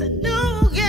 It's a new game.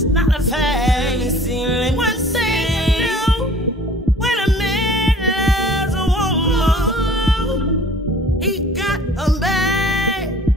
It's not a fact. One thing you do when a man loves a woman, he got a bag.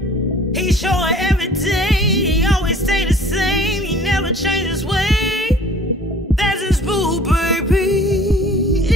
He's her every day. He always stay the same. He never changes way. That's his boo, baby.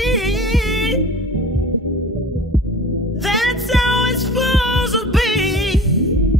That's how it's supposed to be.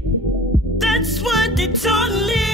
That's what they taught me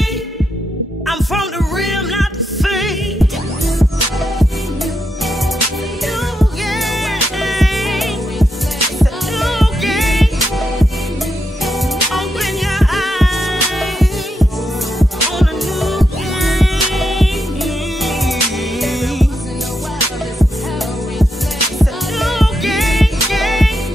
found a